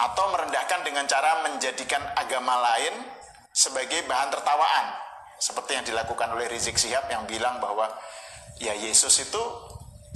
atau merendahkan dengan cara menjadikan agama lain sebagai bahan tertawaan seperti yang dilakukan oleh Rizik Sihab yang bilang bahwa ya Yesus itu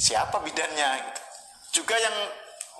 siapa bidannya gitu. juga yang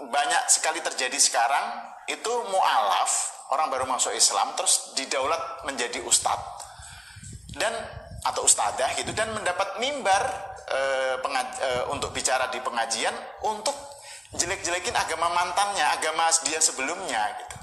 banyak sekali terjadi sekarang itu mualaf orang baru masuk Islam terus didaulat menjadi ustadz dan atau ustadzah gitu dan mendapat mimbar e, e, untuk bicara di pengajian untuk jelek-jelekin agama mantannya, agama dia sebelumnya gitu.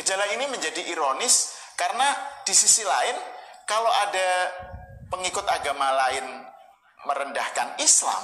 Gejala ini menjadi ironis karena di sisi lain kalau ada pengikut agama lain merendahkan Islam,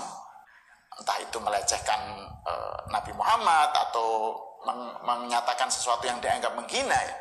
entah itu melecehkan e, Nabi Muhammad atau meng, menyatakan sesuatu yang dianggap menghina ya,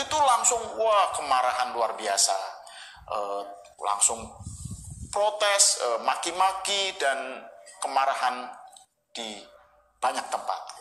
itu langsung wah kemarahan luar biasa, e, langsung protes, e, maki-maki dan kemarahan di banyak tempat.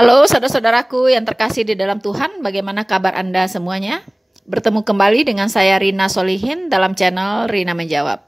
Halo saudara-saudaraku yang terkasih di dalam Tuhan, bagaimana kabar Anda semuanya? Bertemu kembali dengan saya Rina Solihin dalam channel Rina Menjawab.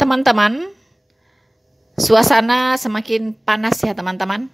Teman-teman, suasana semakin panas ya teman-teman.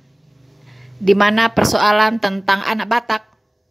Di mana persoalan tentang anak Batak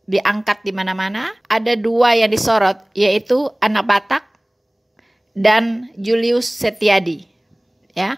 diangkat di mana-mana, ada dua yang disorot yaitu anak Batak dan Julius Setiadi. Ya.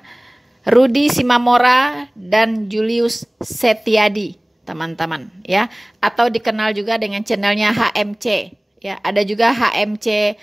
Rudi Simamora dan Julius Setiadi teman-teman ya. Atau dikenal juga dengan channelnya HMC ya. Ada juga HMC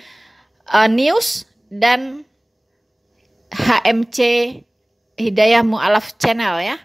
uh, News dan HMC Hidayah Mu'alaf Channel ya.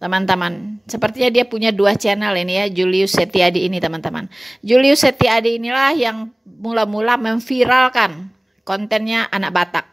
Teman-teman sepertinya dia punya dua channel ini ya Julius Setiadi ini teman-teman. Julius Setiadi inilah yang mula-mula memviralkan kontennya anak Batak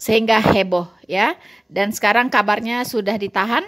sehingga heboh ya. Dan sekarang kabarnya sudah ditahan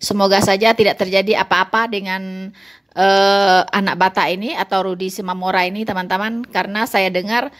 Semoga saja tidak terjadi apa-apa dengan uh, anak bata ini atau Rudi Simamora ini teman-teman. Karena saya dengar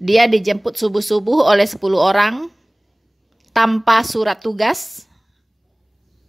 dia dijemput subuh-subuh oleh 10 orang tanpa surat tugas.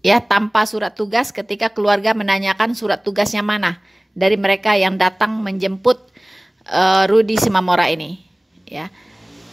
Ya tanpa surat tugas ketika keluarga menanyakan surat tugasnya mana. Dari mereka yang datang menjemput uh, Rudi Simamora ini. Ya.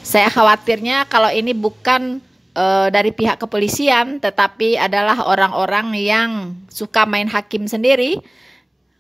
Saya khawatirnya kalau ini bukan uh, dari pihak kepolisian, tetapi adalah orang-orang yang suka main hakim sendiri.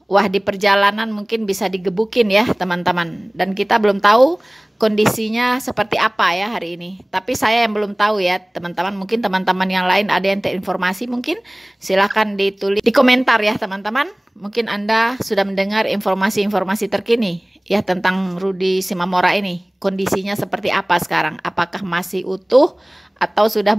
Wah, di perjalanan mungkin bisa digebukin ya, teman-teman. Dan kita belum tahu kondisinya seperti apa ya hari ini. Tapi saya yang belum tahu ya, teman-teman. Mungkin teman-teman yang lain ada yang terinformasi mungkin silahkan ditulis di komentar ya, teman-teman. Mungkin Anda sudah mendengar informasi-informasi terkini ya tentang Rudi Simamora ini. Kondisinya seperti apa sekarang? Apakah masih utuh atau sudah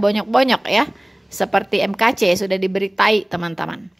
bonyok-bonyok ya seperti MKC sudah diberitai teman-teman.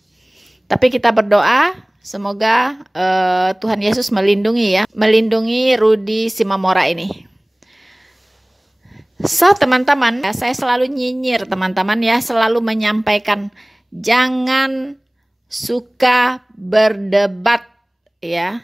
Tapi kita berdoa semoga uh, Tuhan Yesus melindungi ya, melindungi Rudi Simamora ini. So teman-teman, ya, saya selalu nyinyir teman-teman ya, selalu menyampaikan jangan suka berdebat ya.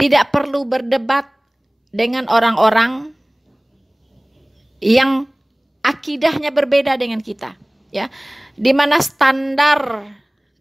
Tidak perlu berdebat dengan orang-orang yang akidahnya berbeda dengan kita, ya. Di mana standar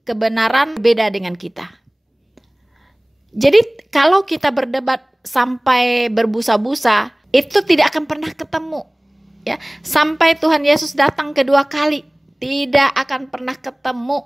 kebenaran beda dengan kita. Jadi kalau kita berdebat sampai berbusa-busa, itu tidak akan pernah ketemu. Ya, sampai Tuhan Yesus datang kedua kali, tidak akan pernah ketemu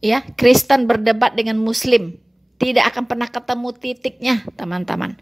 ya Kristen berdebat dengan muslim. Tidak akan pernah ketemu titiknya, teman-teman.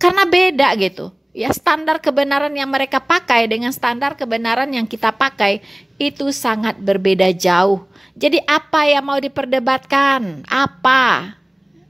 Karena beda gitu ya standar kebenaran yang mereka pakai dengan standar kebenaran yang kita pakai itu sangat berbeda jauh. Jadi apa yang mau diperdebatkan? Apa?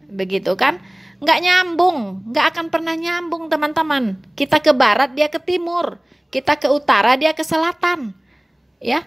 Begitu kan? Nggak nyambung, nggak akan pernah nyambung teman-teman. Kita ke barat, dia ke timur. Kita ke utara, dia ke selatan. Ya,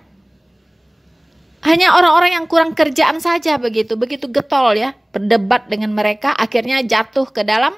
hanya orang-orang yang kurang kerjaan saja begitu, begitu getol ya, berdebat dengan mereka akhirnya jatuh ke dalam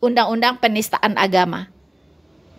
undang-undang penistaan agama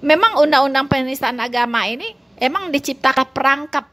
memang undang-undang penistaan agama ini emang diciptakan perangkap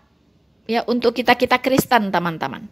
ya untuk kita-kita Kristen, teman-teman.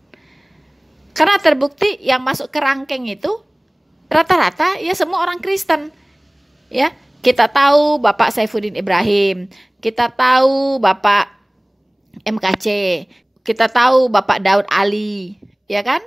Karena terbukti yang masuk ke rangkeng itu rata-rata ya semua orang Kristen. Ya, kita tahu Bapak Saifuddin Ibrahim, kita tahu Bapak MKC, kita tahu Bapak Daud Ali, ya kan?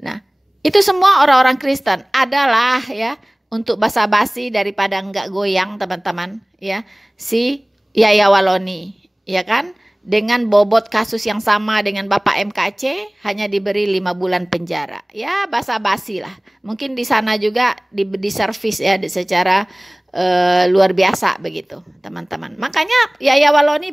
Nah, itu semua orang-orang Kristen adalah ya untuk basa-basi daripada enggak goyang teman-teman ya si Yaya Waloni ya kan dengan bobot kasus yang sama dengan Bapak MKC hanya diberi lima bulan penjara. Ya basa-basi lah. Mungkin di sana juga di, di servis ya secara uh, luar biasa begitu teman-teman. Makanya Yaya Waloni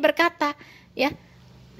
berkata ya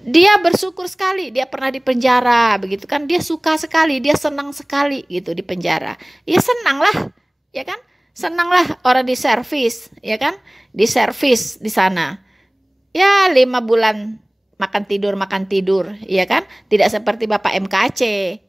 dia bersyukur sekali dia pernah di penjara begitu kan dia suka sekali dia senang sekali gitu di penjara ya senang lah ya kan? Senanglah orang di servis ya kan? Di servis di sana. Ya lima bulan makan tidur makan tidur ya kan? Tidak seperti bapak MKC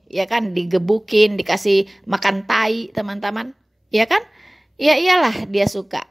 ya kan? Digebukin dikasih makan tai teman-teman. Ya kan? Ya iyalah dia suka.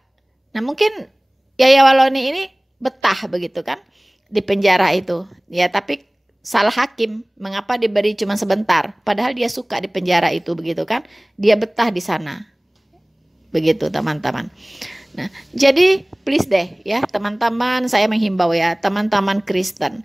Nah mungkin Yaya Waloni ini betah begitu kan? Di penjara itu. Ya tapi salah hakim. Mengapa diberi cuma sebentar? Padahal dia suka di penjara itu begitu kan? Dia betah di sana begitu teman-teman. Nah, jadi please deh ya teman-teman saya menghimbau ya teman-teman Kristen.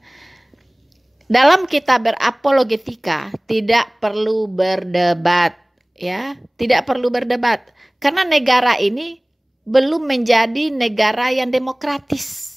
Dalam kita berapologetika tidak perlu berdebat ya, tidak perlu berdebat. Karena negara ini belum menjadi negara yang demokratis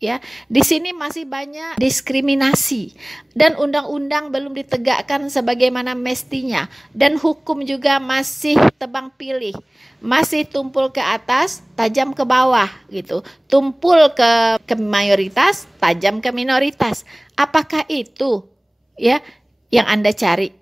ya. Di sini masih banyak diskriminasi dan undang-undang belum ditegakkan sebagaimana mestinya dan hukum juga masih tebang pilih. Masih tumpul ke atas, tajam ke bawah gitu. Tumpul ke ke mayoritas, tajam ke minoritas. Apakah itu ya yang Anda cari?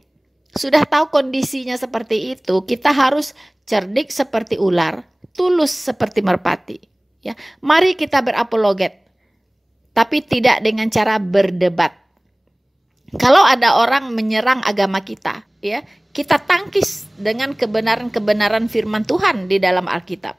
Sudah tahu kondisinya seperti itu, kita harus cerdik seperti ular, tulus seperti merpati. Ya, mari kita berapologet tapi tidak dengan cara berdebat. Kalau ada orang menyerang agama kita, ya, kita tangkis dengan kebenaran-kebenaran firman Tuhan di dalam Alkitab.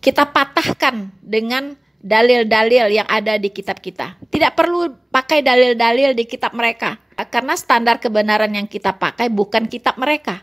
Kita patahkan dengan dalil-dalil yang ada di kitab kita. Tidak perlu pakai dalil-dalil di kitab mereka, karena standar kebenaran yang kita pakai bukan kitab mereka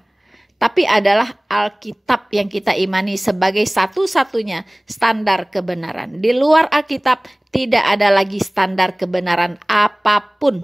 tapi adalah Alkitab yang kita imani sebagai satu-satunya standar kebenaran. Di luar Alkitab tidak ada lagi standar kebenaran apa pun.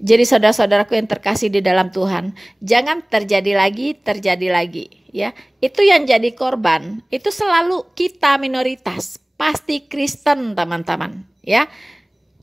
Jadi saudara-saudaraku yang terkasih di dalam Tuhan, jangan terjadi lagi, terjadi lagi, ya. Itu yang jadi korban, itu selalu kita minoritas, pasti Kristen, teman-teman, ya.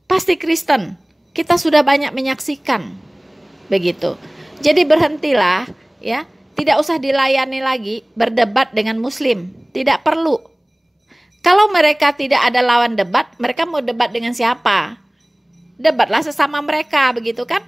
Pasti Kristen. Kita sudah banyak menyaksikan begitu. Jadi berhentilah ya, tidak usah dilayani lagi berdebat dengan muslim, tidak perlu. Kalau mereka tidak ada lawan debat, mereka mau debat dengan siapa? Debatlah sesama mereka begitu kan?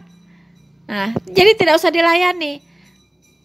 Nah, jadi tidak usah dilayani.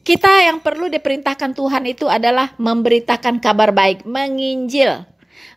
Kita yang perlu diperintahkan Tuhan itu adalah memberitakan kabar baik, menginjil,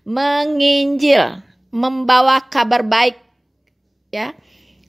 menginjil, membawa kabar baik ya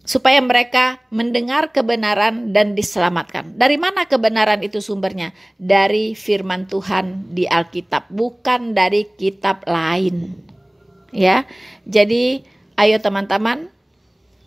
supaya mereka mendengar kebenaran dan diselamatkan. Dari mana kebenaran itu sumbernya? Dari firman Tuhan di Alkitab, bukan dari kitab lain. Ya. Jadi ayo teman-teman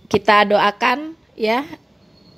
kita doakan ya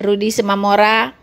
Rudi Semamora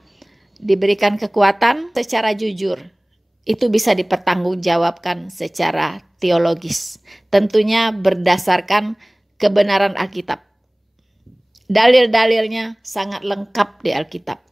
diberikan kekuatan secara jujur. Itu bisa dipertanggungjawabkan secara teologis. Tentunya berdasarkan kebenaran Alkitab dalil-dalilnya sangat lengkap di Alkitab.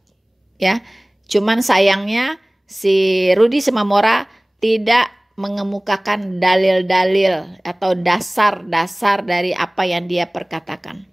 Ya. Cuman sayangnya si Rudi Semamora tidak mengemukakan dalil-dalil atau dasar-dasar dari apa yang dia perkatakan.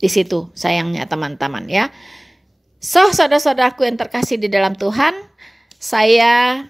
Di situ sayangnya teman-teman ya. So, saudara-saudaraku yang terkasih di dalam Tuhan, saya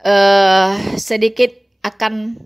uh, sedikit akan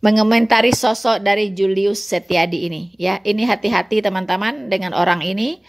mengomentari sosok dari Julius Setiadi ini ya. Ini hati-hati teman-teman dengan orang ini.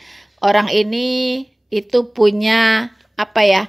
Orang ini itu punya apa ya?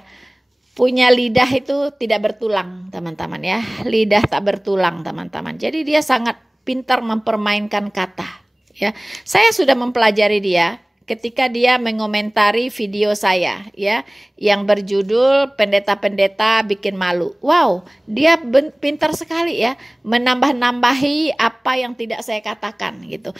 Punya lidah itu tidak bertulang, teman-teman ya. Lidah tak bertulang, teman-teman. Jadi dia sangat pintar mempermainkan kata ya. Saya sudah mempelajari dia ketika dia mengomentari video saya ya yang berjudul pendeta-pendeta bikin malu. Wow, dia pintar sekali ya menambah-nambahi apa yang tidak saya katakan gitu.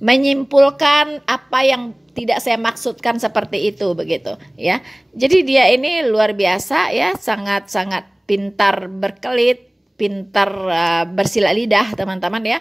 Menyimpulkan apa yang tidak saya maksudkan seperti itu begitu ya. Jadi dia ini luar biasa ya, sangat-sangat pintar berkelit, pintar uh, bersilat lidah teman-teman ya.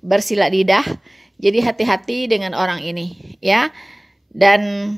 Bersilat lidah. Jadi hati-hati dengan orang ini ya dan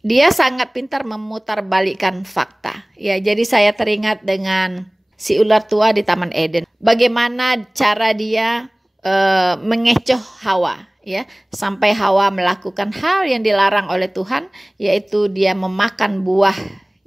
dia sangat pintar memutarbalikkan fakta. Ya, jadi saya teringat dengan si ular tua di Taman Eden. Bagaimana cara dia uh, mengecoh Hawa, ya, sampai Hawa melakukan hal yang dilarang oleh Tuhan, yaitu dia memakan buah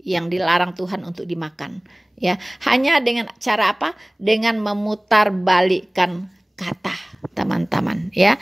yang dilarang Tuhan untuk dimakan. Ya, hanya dengan cara apa? Dengan memutarbalikkan kata, teman-teman, ya.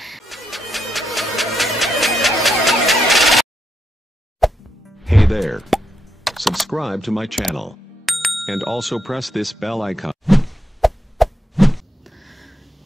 Hey there. Subscribe to my channel. And also press this bell icon.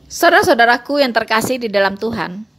Saudara-saudaraku yang terkasih di dalam Tuhan,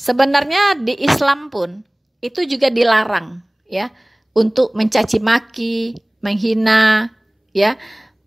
sebenarnya di Islam pun itu juga dilarang ya untuk mencaci maki, menghina, ya,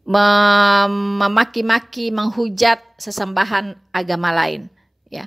memaki-maki, menghujat sesembahan agama lain, ya.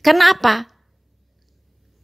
Kenapa?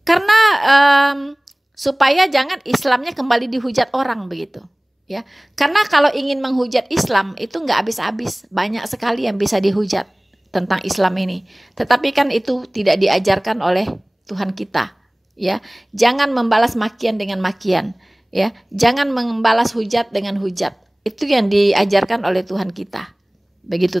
Karena um, supaya jangan Islamnya kembali dihujat orang begitu. Ya. Karena kalau ingin menghujat Islam itu nggak habis-habis. Banyak sekali yang bisa dihujat tentang Islam ini. Tetapi kan itu tidak diajarkan oleh Tuhan kita. Ya. Jangan membalas makian dengan makian. Ya. Jangan membalas hujat dengan hujat. Itu yang diajarkan oleh Tuhan kita. Begitu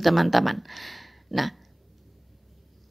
teman-teman. Nah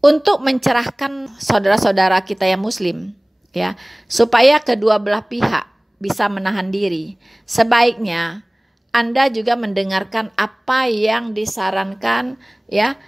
untuk mencerahkan saudara-saudara kita yang muslim ya supaya kedua belah pihak bisa menahan diri. Sebaiknya anda juga mendengarkan apa yang disarankan ya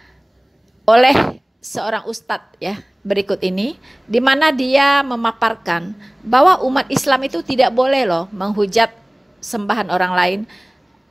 oleh seorang ustadz ya berikut ini di mana dia memaparkan bahwa umat Islam itu tidak boleh loh menghujat sembahan orang lain.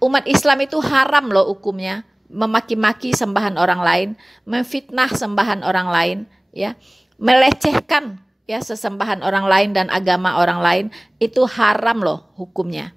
Umat Islam itu haram loh hukumnya memaki-maki sembahan orang lain memfitnah sembahan orang lain ya melecehkan ya sesembahan orang lain dan agama orang lain itu haram loh hukumnya.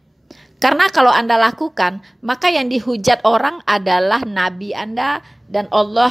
Karena kalau Anda lakukan, maka yang dihujat orang adalah nabi Anda dan Allah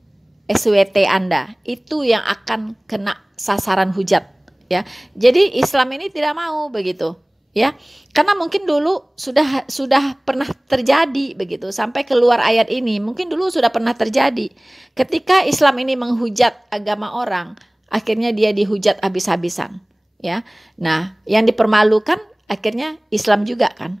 SWT Anda. Itu yang akan kena sasaran hujat ya. Jadi Islam ini tidak mau begitu ya. Karena mungkin dulu sudah sudah pernah terjadi begitu sampai keluar ayat ini. Mungkin dulu sudah pernah terjadi. Ketika Islam ini menghujat agama orang, akhirnya dia dihujat habis-habisan ya. Nah yang dipermalukan akhirnya Islam juga kan.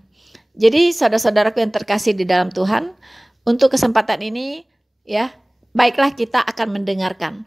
Jadi saudara-saudaraku yang terkasih di dalam Tuhan untuk kesempatan ini ya baiklah kita akan mendengarkan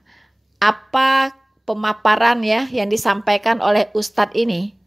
apa pemaparan ya yang disampaikan oleh ustadz ini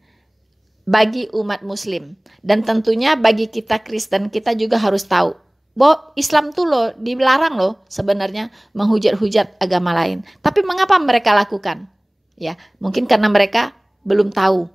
bagi umat muslim. Dan tentunya bagi kita Kristen kita juga harus tahu bahwa Islam tuh loh dilarang loh sebenarnya menghujat-hujat agama lain. Tapi mengapa mereka lakukan? Ya, mungkin karena mereka belum tahu.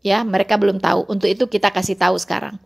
Ya, mereka belum tahu. Untuk itu kita kasih tahu sekarang.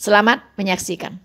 Selamat menyaksikan.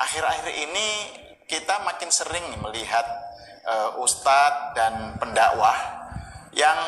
Akhir-akhir ini kita makin sering melihat uh, ustadz dan pendakwah yang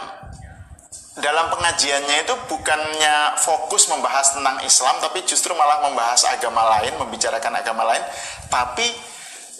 dalam pengajiannya itu bukannya fokus membahas tentang Islam tapi justru malah membahas agama lain, membicarakan agama lain tapi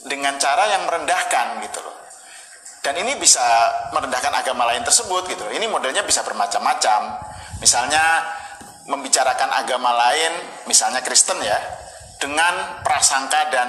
dengan cara yang merendahkan gitu loh. Dan ini bisa merendahkan agama lain tersebut gitu. Ini modelnya bisa bermacam-macam. Misalnya membicarakan agama lain, misalnya Kristen ya, dengan prasangka dan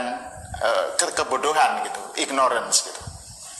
ke kebodohan gitu, ignorance gitu.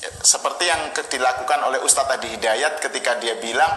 Ya, seperti yang dilakukan oleh Ustadz Adi Hidayat ketika dia bilang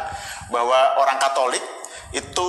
bahwa orang Katolik itu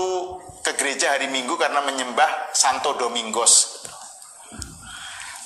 ke gereja hari Minggu karena menyembah Santo Domingos. Gitu.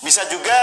Bisa juga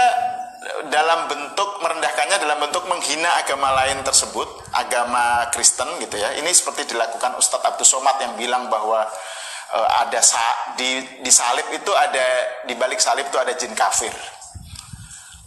dalam bentuk merendahkannya dalam bentuk menghina agama lain tersebut, agama Kristen gitu ya. Ini seperti dilakukan Ustadz Abdul Somad yang bilang bahwa uh, ada sa di di salib itu ada di balik salib itu ada jin kafir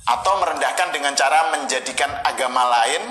atau merendahkan dengan cara menjadikan agama lain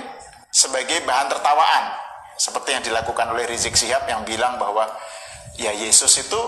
sebagai bahan tertawaan. Seperti yang dilakukan oleh Rizik Sihab yang bilang bahwa ya Yesus itu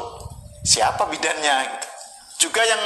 siapa bidannya? Gitu. juga yang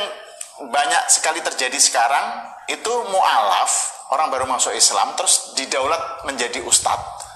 banyak sekali terjadi sekarang itu mualaf orang baru masuk Islam terus didaulat menjadi ustadz.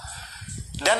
Dan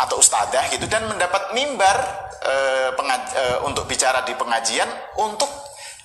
atau ustadzah gitu dan mendapat mimbar e, e, untuk bicara di pengajian untuk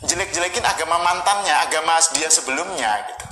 jelek-jelekin agama mantannya, agama dia sebelumnya gitu.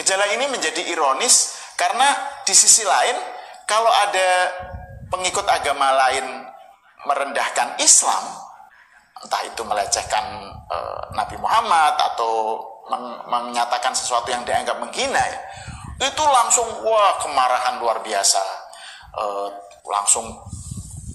Gejala ini menjadi ironis karena di sisi lain kalau ada pengikut agama lain merendahkan Islam, entah itu melecehkan e, Nabi Muhammad atau meng, menyatakan sesuatu yang dianggap menghina ya, itu langsung wah kemarahan luar biasa, e, langsung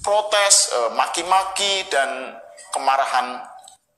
protes, e, maki-maki dan kemarahan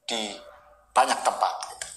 di banyak tempat. Gitu.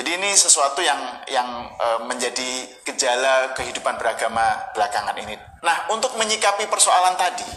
Jadi ini sesuatu yang yang e, menjadi gejala kehidupan beragama belakangan ini. Nah, untuk menyikapi persoalan tadi,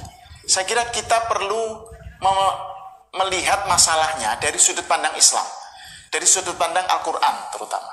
saya kira kita perlu melihat masalahnya dari sudut pandang Islam, dari sudut pandang Al-Quran terutama.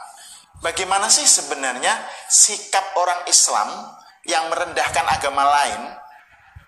Bagaimana sih sebenarnya sikap orang Islam yang merendahkan agama lain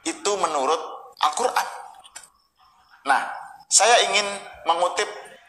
itu menurut Al-Quran? Nah, saya ingin mengutip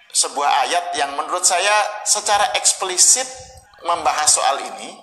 sebuah ayat yang menurut saya secara eksplisit membahas soal ini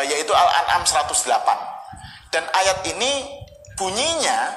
eh, yaitu Al-An'am 108. Dan ayat ini bunyinya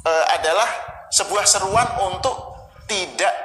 uh, adalah sebuah seruan untuk tidak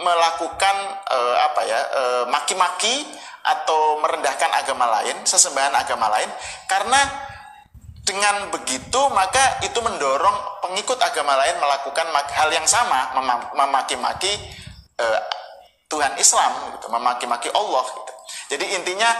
melakukan uh, apa ya maki-maki atau merendahkan agama lain, sesembahan agama lain karena dengan begitu maka itu mendorong pengikut agama lain melakukan hal yang sama memaki-maki uh, Tuhan Islam gitu, memaki-maki Allah gitu. Jadi intinya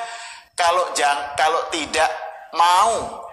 kalau jang, kalau tidak mau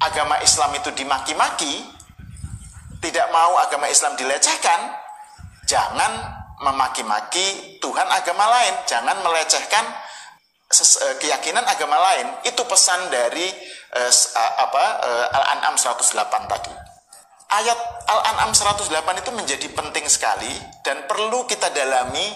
agama Islam itu dimaki-maki, tidak mau agama Islam dilecehkan, jangan memaki-maki Tuhan agama lain, jangan melecehkan eh, keyakinan agama lain. Itu pesan dari uh, apa uh, Al-An'am 108 tadi. Ayat Al-An'am 108 itu menjadi penting sekali dan perlu kita dalami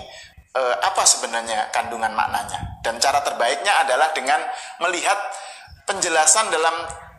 uh, apa sebenarnya kandungan maknanya. Dan cara terbaiknya adalah dengan melihat penjelasan dalam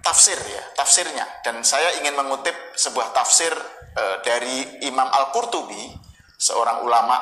tafsir ya, tafsirnya. Dan saya ingin mengutip sebuah tafsir uh, dari Imam Al-Qurtubi, seorang ulama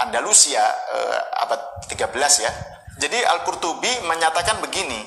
Andalusia uh, abad 13 ya. Jadi Al-Qurtubi menyatakan begini,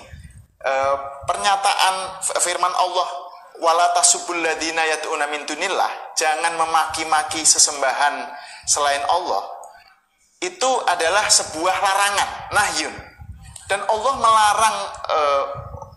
uh, pernyataan firman Allah wala jangan memaki-maki sesembahan selain Allah itu adalah sebuah larangan nahyun. Dan Allah melarang uh,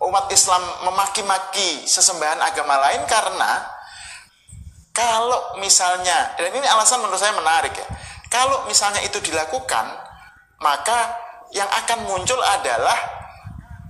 umat Islam memaki-maki sesembahan agama lain karena kalau misalnya dan ini alasan menurut saya menarik ya kalau misalnya itu dilakukan maka yang akan muncul adalah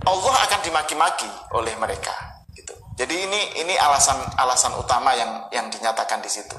Allah akan dimaki-maki oleh mereka gitu. Jadi ini ini alasan alasan utama yang yang dinyatakan di situ.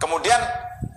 Kemudian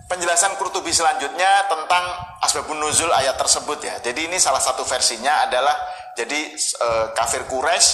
penjelasan Qurtubi selanjutnya tentang asbabun nuzul ayat tersebut ya. Jadi ini salah satu versinya adalah jadi e, kafir Quraisy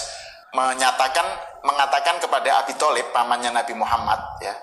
menyatakan mengatakan kepada Abi Thalib pamannya Nabi Muhammad ya.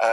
E,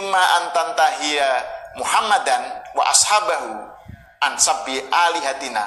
Ima antantahia Muhammadan wa ashabahu an sabbi alihatina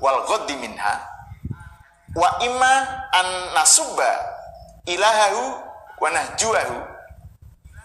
wal ghaddi minha. Wa imma an nasubba ilahahu wa nahjuahu.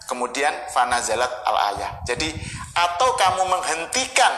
Kemudian fanazalat al ayah jadi atau kamu menghentikan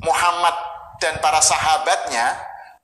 Muhammad dan para sahabatnya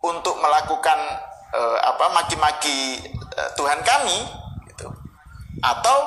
untuk melakukan uh, apa maki-maki uh, Tuhan kami gitu. atau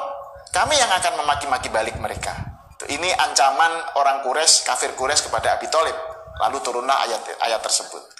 kami yang akan memaki-maki balik mereka ini ancaman orang Quraisy kafir Quraisy kepada Abi Thalib lalu turunlah ayat ayat tersebut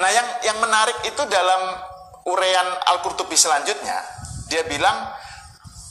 Nah, yang yang menarik itu dalam urean Al-Qurtubi selanjutnya, dia bilang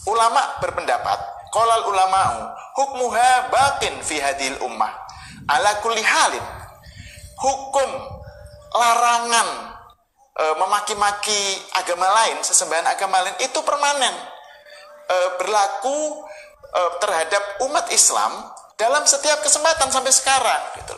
ulama berpendapat, qolal ulama'u hukmuha batin fi hadil ummah ala kulli halin. Hukum larangan e, memaki-maki agama lain, sesembahan agama lain itu permanen. E, berlaku e, terhadap umat Islam dalam setiap kesempatan sampai sekarang gitu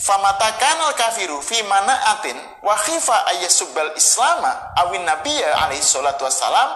Famatakan al kafiru fi mana atin wa khifa ayyasubbal islama awin nabiyya alaihi salatu wassalam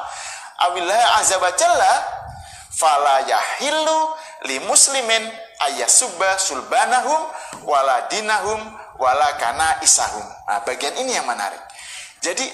awillah azza wa jalla fala yahillu li muslimin ayyasubba sulbanahum wala dinahum wala kana isahum. Nah, bagian ini yang menarik. Jadi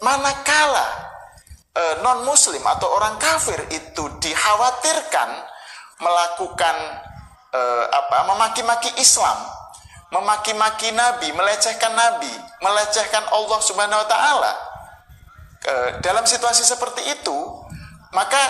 manakala non muslim atau orang kafir itu dikhawatirkan melakukan e, apa memaki-maki Islam memaki-maki nabi melecehkan nabi melecehkan Allah Subhanahu wa taala. E, dalam situasi seperti itu maka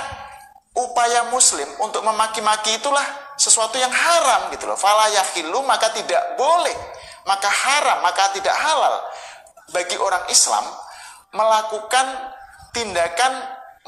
upaya muslim untuk memaki-maki itulah sesuatu yang haram gitu loh. Fala yahilu maka tidak boleh. Maka haram maka tidak halal bagi orang Islam melakukan tindakan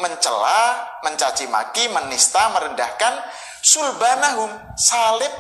mencela, mencaci maki, menista, merendahkan sulbanahum, salib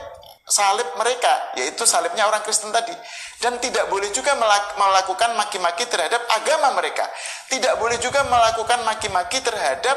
salib mereka, yaitu salibnya orang Kristen tadi. Dan tidak boleh juga melakukan maki-maki terhadap agama mereka. Tidak boleh juga melakukan maki-maki terhadap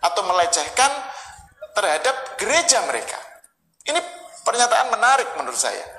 atau melecehkan terhadap gereja mereka. Ini pernyataan menarik menurut saya.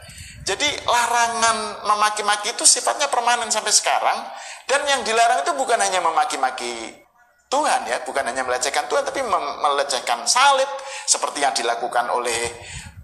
Jadi larangan memaki-maki itu sifatnya permanen sampai sekarang dan yang dilarang itu bukan hanya memaki-maki Tuhan ya, bukan hanya melecehkan Tuhan tapi melecehkan salib seperti yang dilakukan oleh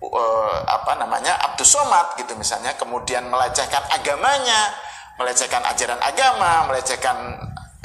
uh, apa namanya Abdus Somad gitu misalnya, kemudian melecehkan agamanya, melecehkan ajaran agama, melecehkan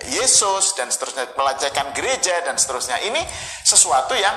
Yesus dan seterusnya, melecehkan gereja dan seterusnya. Ini sesuatu yang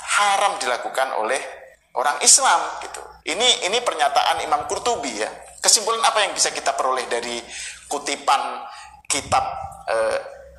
haram dilakukan oleh orang Islam gitu. Ini ini pernyataan Imam Qurtubi ya. Kesimpulan apa yang bisa kita peroleh dari kutipan kitab eh,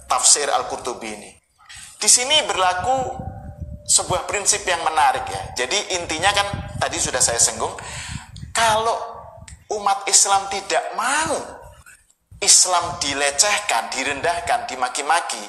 tafsir Al-Qurtubi ini? Di sini berlaku sebuah prinsip yang menarik ya. Jadi intinya kan tadi sudah saya singgung kalau umat Islam tidak mau Islam dilecehkan, direndahkan, dimaki-maki,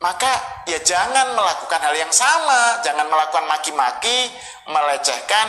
maka ya jangan melakukan hal yang sama, jangan melakukan maki-maki, melecehkan,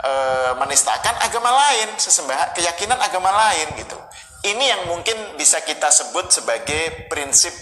e, menistakan agama lain, sesembah keyakinan agama lain gitu. Ini yang mungkin bisa kita sebut sebagai prinsip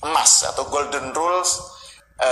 emas atau golden rules e,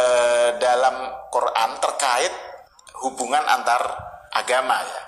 dalam Quran terkait hubungan antar agama ya.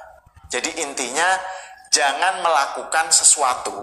Jadi intinya jangan melakukan sesuatu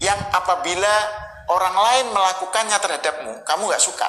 yang apabila orang lain melakukannya terhadapmu, kamu gak suka.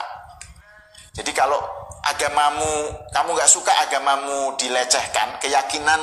Jadi kalau agamamu, kamu gak suka agamamu dilecehkan, keyakinan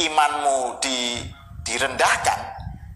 imanmu di, direndahkan,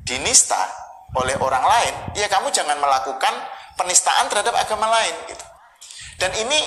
dinista oleh orang lain, ya kamu jangan melakukan penistaan terhadap agama lain. Gitu. Dan ini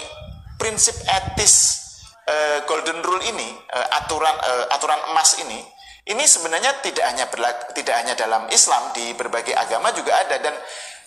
prinsip etis uh, golden rule ini, uh, aturan uh, aturan emas ini, ini sebenarnya tidak hanya berlaku, tidak hanya dalam Islam di berbagai agama juga ada dan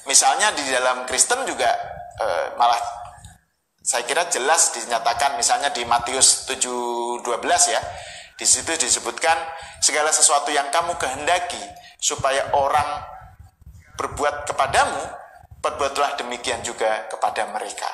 Misalnya di dalam Kristen juga e, malah saya kira jelas dinyatakan misalnya di Matius 7:12 ya. Di situ disebutkan segala sesuatu yang kamu kehendaki supaya orang berbuat kepadamu, perbuatlah demikian juga kepada mereka.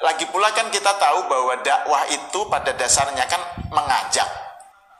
Lagi pula kan kita tahu bahwa dakwah itu pada dasarnya kan mengajak,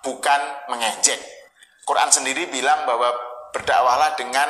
bukan mengejek. Quran sendiri bilang bahwa berdakwahlah dengan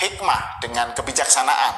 hikmah, dengan kebijaksanaan,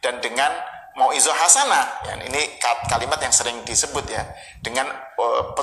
dan dengan mau izo hasanah. Ya, ini kalimat yang sering disebut ya, dengan uh,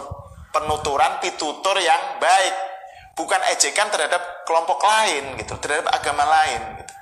penuturan pitutur yang baik, bukan ejekan terhadap kelompok lain gitu, terhadap agama lain. Gitu.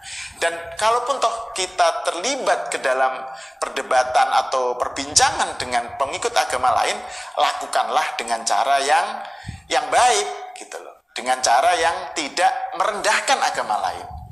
Dan kalaupun toh kita terlibat ke dalam perdebatan atau perbincangan dengan pengikut agama lain, lakukanlah dengan cara yang yang baik gitu loh, dengan cara yang tidak merendahkan agama lain.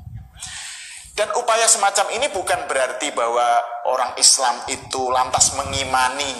Dan upaya semacam ini bukan berarti bahwa orang Islam itu lantas mengimani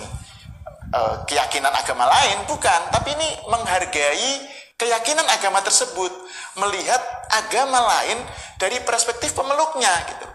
uh, keyakinan agama lain, bukan. Tapi ini menghargai keyakinan agama tersebut, melihat agama lain dari perspektif pemeluknya gitu.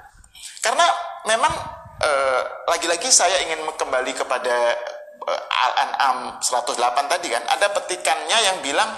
Karena memang uh, lagi-lagi saya ingin kembali kepada uh, Al-An'am 108 tadi kan, ada petikannya yang bilang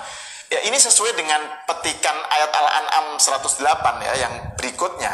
Ya ini sesuai dengan petikan ayat Al-An'am 108 ya yang berikutnya.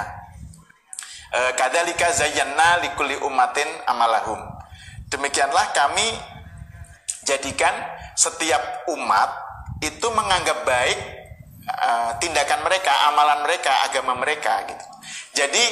E, Kadalika zayyana likulli ummatin amalahum. Demikianlah kami jadikan setiap umat itu menganggap baik uh, tindakan mereka, amalan mereka, agama mereka gitu. Jadi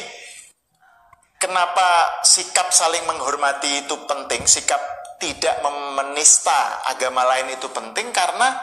kenapa sikap saling menghormati itu penting, sikap tidak menista agama lain itu penting karena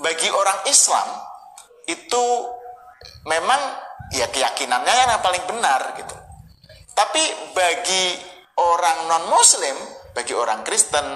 bagi orang Islam itu memang ya keyakinannya yang paling benar gitu. Tapi bagi orang non Muslim, bagi orang Kristen,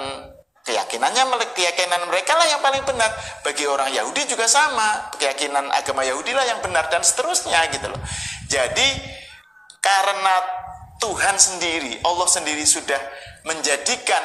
keyakinannya keyakinan mereka lah yang paling benar. Bagi orang Yahudi juga sama, keyakinan agama Yahudi lah yang benar dan seterusnya gitu loh. Jadi karena Tuhan sendiri, Allah sendiri sudah menjadikan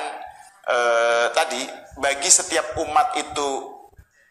eh, tadi bagi setiap umat itu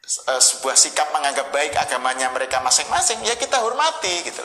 sebuah sikap menganggap baik agamanya mereka masing-masing, ya kita hormati gitu.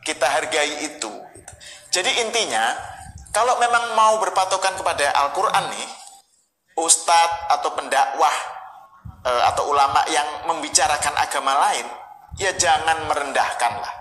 Kita hargai itu. Jadi intinya, kalau memang mau berpatokan kepada Al-Quran nih, ustadz atau pendakwah eh, atau ulama yang membicarakan agama lain, ya jangan merendahkan lah.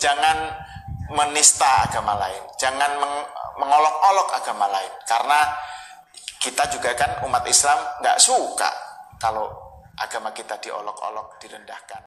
Jangan menista agama lain. Jangan meng- mengolok-olok agama lain. Karena kita juga kan umat Islam nggak suka kalau agama kita diolok-olok, direndahkan.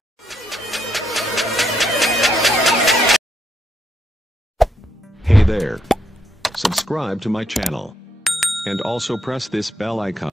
Hey there. Subscribe to my channel. And also press this bell icon.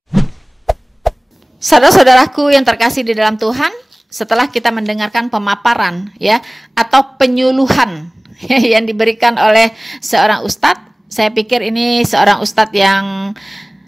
Saudara-saudaraku yang terkasih di dalam Tuhan, setelah kita mendengarkan pemaparan ya atau penyuluhan yang diberikan oleh seorang ustadz, saya pikir ini seorang ustadz yang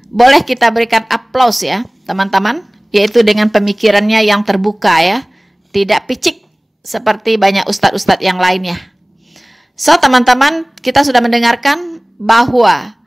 boleh kita berikan aplaus ya, teman-teman, yaitu dengan pemikirannya yang terbuka ya, tidak picik seperti banyak ustadz-ustadz yang lainnya. So, teman-teman, kita sudah mendengarkan bahwa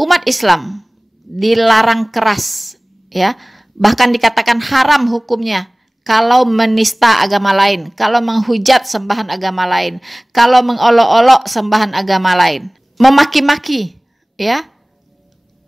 umat Islam dilarang keras ya. Bahkan dikatakan haram hukumnya kalau menista agama lain kalau menghujat sembahan agama lain kalau mengolok-olok sembahan agama lain memaki-maki ya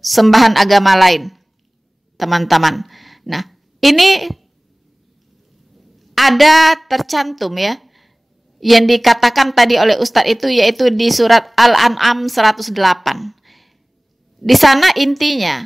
sembahan agama lain teman-teman nah ini ada tercantum ya yang dikatakan tadi oleh Ustadz itu yaitu di surat Al-An'am 108 di sana intinya,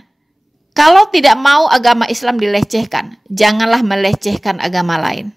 kalau tidak mau agama Islam dilecehkan, janganlah melecehkan agama lain.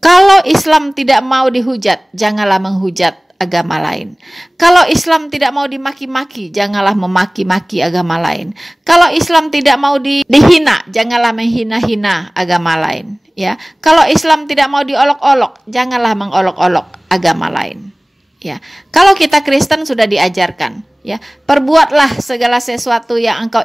Kalau Islam tidak mau dihujat, janganlah menghujat agama lain. Kalau Islam tidak mau dimaki-maki, janganlah memaki-maki agama lain. Kalau Islam tidak mau di, dihina, janganlah menghina-hina agama lain. Ya, kalau Islam tidak mau diolok-olok, janganlah mengolok-olok agama lain. Ya, kalau kita Kristen sudah diajarkan, ya, perbuatlah segala sesuatu yang engkau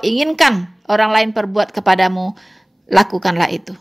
inginkan orang lain perbuat kepadamu, lakukanlah itu.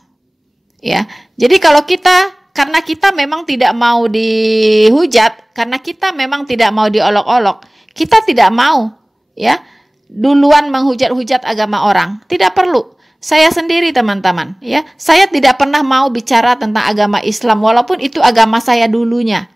Ya. Jadi kalau kita karena kita memang tidak mau dihujat, karena kita memang tidak mau diolok-olok, kita tidak mau ya duluan menghujat-hujat agama orang. Tidak perlu. Saya sendiri teman-teman, ya. Saya tidak pernah mau bicara tentang agama Islam walaupun itu agama saya dulunya.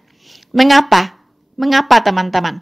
Mengapa? Mengapa teman-teman?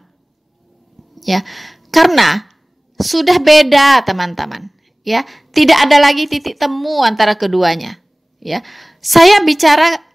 Ya, karena sudah beda teman-teman. Ya, tidak ada lagi titik temu antara keduanya. Ya, saya bicara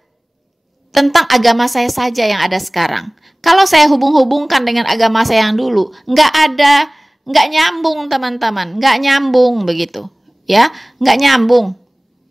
tentang agama saya saja yang ada sekarang. Kalau saya hubung-hubungkan dengan agama saya yang dulu, nggak ada, nggak nyambung teman-teman, nggak nyambung begitu, ya, nggak nyambung.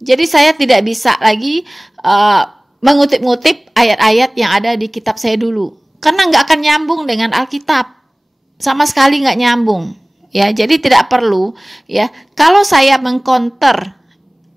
Jadi saya tidak bisa lagi uh, mengutip-ngutip ayat-ayat yang ada di kitab saya dulu. Karena nggak akan nyambung dengan Alkitab. Sama sekali nggak nyambung. Ya jadi tidak perlu ya. Kalau saya mengcounter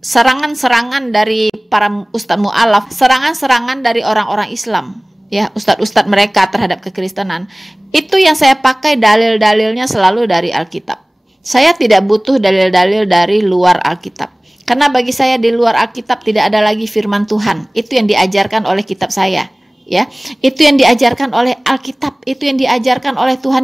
serangan-serangan dari para ustadz mu'alaf serangan-serangan dari orang-orang Islam ya ustadz-ustadz mereka terhadap kekristenan. Itu yang saya pakai dalil-dalilnya selalu dari Alkitab. Saya tidak butuh dalil-dalil dari luar Alkitab. Karena bagi saya di luar Alkitab tidak ada lagi firman Tuhan. Itu yang diajarkan oleh kitab saya ya. Itu yang diajarkan oleh Alkitab itu yang diajarkan oleh Tuhan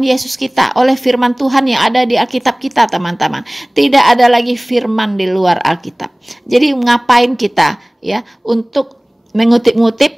Yesus kita oleh firman Tuhan yang ada di Alkitab kita teman-teman. Tidak ada lagi firman di luar Alkitab. Jadi ngapain kita ya untuk mengutip-ngutip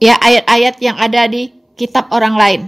ya ayat-ayat yang ada di kitab orang lain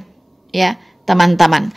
ya teman-teman.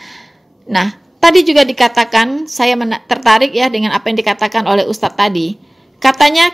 Nah tadi juga dikatakan saya tertarik ya dengan apa yang dikatakan oleh Ustadz tadi. Katanya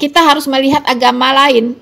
kita harus melihat agama lain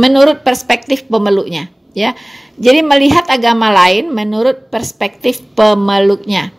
menurut perspektif pemeluknya ya. Jadi melihat agama lain menurut perspektif pemeluknya.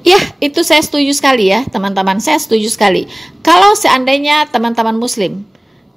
Ya, itu saya setuju sekali ya, teman-teman. Saya setuju sekali. Kalau seandainya teman-teman muslim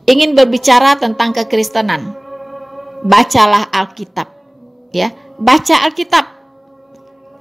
ingin berbicara tentang kekristenan, bacalah Alkitab. Ya, baca Alkitab.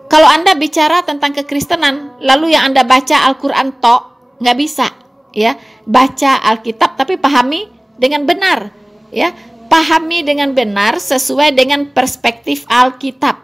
Kalau Anda bicara tentang kekristenan, lalu yang Anda baca Al-Qur'an tok, nggak bisa, ya. Baca Alkitab tapi pahami dengan benar, ya. Pahami dengan benar sesuai dengan perspektif Alkitab,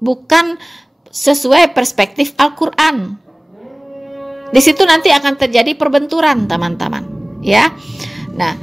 bukan sesuai perspektif Al-Qur'an. Di situ nanti akan terjadi perbenturan, teman-teman, ya. Nah,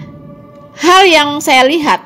hal yang saya lihat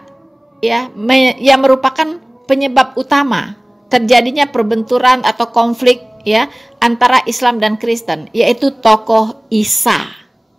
ya me, yang merupakan penyebab utama terjadinya perbenturan atau konflik ya antara Islam dan Kristen yaitu tokoh Isa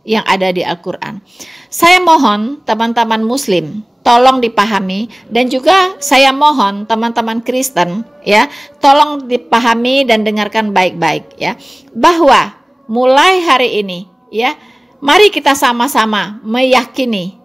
yang ada di Al-Qur'an. Saya mohon teman-teman muslim tolong dipahami dan juga saya mohon teman-teman Kristen ya tolong dipahami dan dengarkan baik-baik ya bahwa mulai hari ini ya mari kita sama-sama meyakini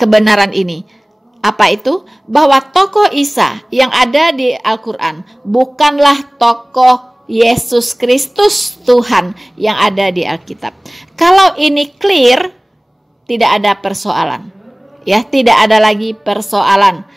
kebenaran ini apa itu? Bahwa tokoh Isa yang ada di Al-Quran bukanlah tokoh Yesus Kristus Tuhan yang ada di Alkitab. Kalau ini clear, tidak ada persoalan. Ya, tidak ada lagi persoalan.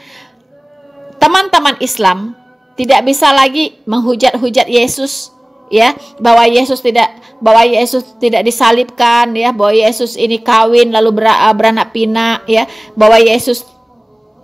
Teman-teman Islam tidak bisa lagi menghujat-hujat Yesus ya bahwa Yesus tidak bahwa Yesus tidak disalibkan ya bahwa Yesus ini kawin lalu beranak pinak ya bahwa Yesus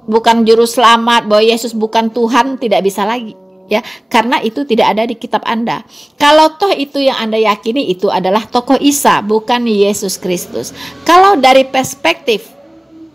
bukan juru selamat, bahwa Yesus bukan Tuhan, tidak bisa lagi. Ya, karena itu tidak ada di kitab Anda. Kalau toh itu yang Anda yakini itu adalah tokoh Isa, bukan Yesus Kristus. Kalau dari perspektif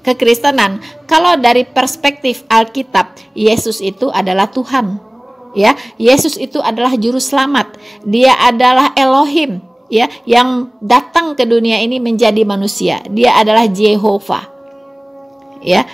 kekristenan, kalau dari perspektif Alkitab, Yesus itu adalah Tuhan. Ya, Yesus itu adalah juru selamat. Dia adalah Elohim, ya, yang datang ke dunia ini menjadi manusia. Dia adalah Jehovah. Ya,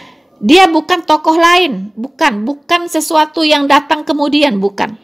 dia bukan tokoh lain, bukan, bukan sesuatu yang datang kemudian, bukan.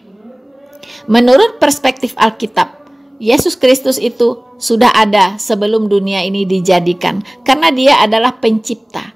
Menurut perspektif Alkitab, Yesus Kristus itu sudah ada sebelum dunia ini dijadikan karena dia adalah pencipta.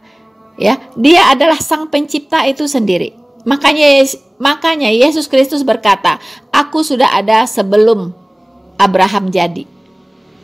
Ya, dia adalah sang pencipta itu sendiri. Makanya makanya Yesus Kristus berkata, "Aku sudah ada sebelum Abraham jadi."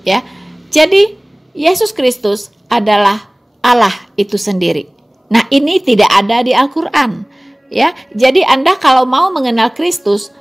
Ya. Jadi Yesus Kristus adalah Allah itu sendiri. Nah, ini tidak ada di Al-Qur'an. Ya. Jadi Anda kalau mau mengenal Kristus,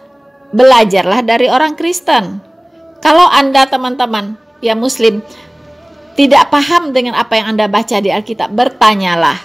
belajarlah dari orang Kristen. Kalau Anda teman-teman ya muslim tidak paham dengan apa yang Anda baca di Alkitab, bertanyalah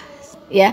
ya.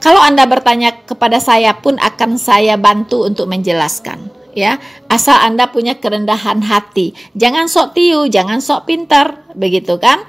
Kalau Anda bertanya kepada saya pun akan saya bantu untuk menjelaskan ya asal anda punya kerendahan hati jangan sok tiu jangan sok pintar begitu kan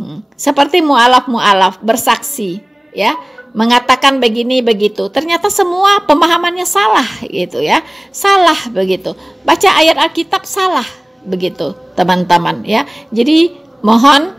hmm. seperti mualaf mualaf bersaksi ya mengatakan begini begitu. Ternyata semua pemahamannya salah gitu ya. Salah begitu. Baca ayat Alkitab salah begitu teman-teman ya. Jadi mohon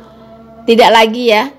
tidak lagi ya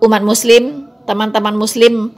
umat muslim teman-teman muslim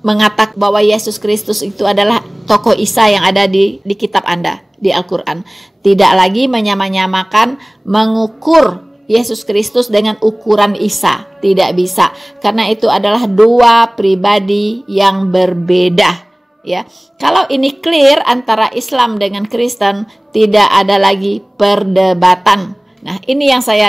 mengatakan bahwa Yesus Kristus itu adalah tokoh Isa yang ada di di kitab Anda di Al-Qur'an. Tidak lagi menyamanyamakan mengukur Yesus Kristus dengan ukuran Isa. Tidak bisa. Karena itu adalah dua pribadi yang berbeda. Ya, kalau ini clear antara Islam dengan Kristen, tidak ada lagi perdebatan. Nah, ini yang saya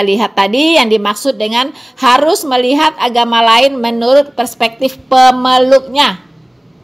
lihat tadi yang dimaksud dengan harus melihat agama lain menurut perspektif pemeluknya.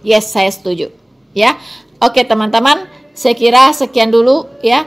Yes, saya setuju. Ya. Oke, teman-teman, saya kira sekian dulu ya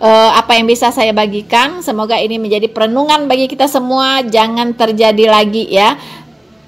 uh, apa yang bisa saya bagikan. Semoga ini menjadi perenungan bagi kita semua. Jangan terjadi lagi ya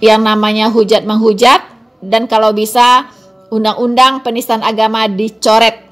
yang namanya hujat menghujat. Dan kalau bisa undang-undang penistaan agama dicoret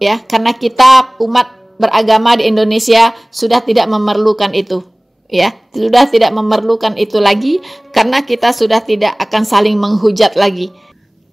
ya. Karena kita umat beragama di Indonesia sudah tidak memerlukan itu ya. Sudah tidak memerlukan itu lagi karena kita sudah tidak akan saling menghujat lagi.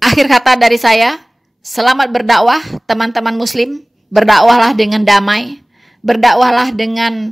Akhir kata dari saya selamat berdakwah teman-teman muslim berdakwahlah dengan damai, berdakwahlah dengan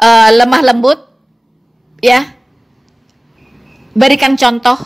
uh, lemah lembut, ya. Berikan contoh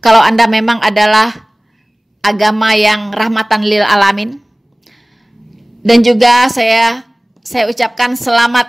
kalau Anda memang adalah agama yang rahmatan lil alamin. Dan juga saya saya ucapkan selamat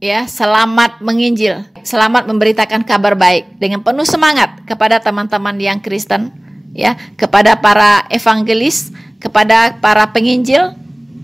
ya, selamat menginjil, selamat memberitakan kabar baik dengan penuh semangat kepada teman-teman yang Kristen ya, kepada para evangelis kepada para penginjil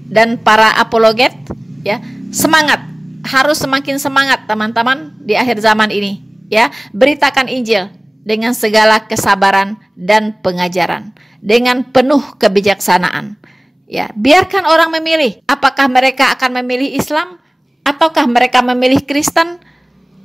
dan para apologet ya semangat harus semakin semangat teman-teman di akhir zaman ini ya. Beritakan Injil dengan segala kesabaran dan pengajaran dengan penuh kebijaksanaan ya. Biarkan orang memilih apakah mereka akan memilih Islam ataukah mereka memilih Kristen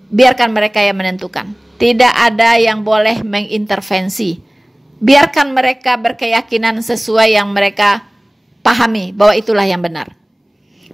biarkan mereka yang menentukan. Tidak ada yang boleh mengintervensi biarkan mereka berkeyakinan sesuai yang mereka pahami bahwa itulah yang benar.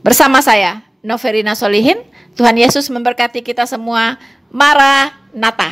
Bersama saya, Noverina Solihin, Tuhan Yesus memberkati kita semua. Mara Nata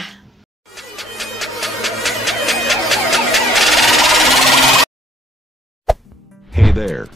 Hey there.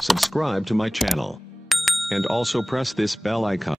Subscribe to my channel. And also press this bell icon.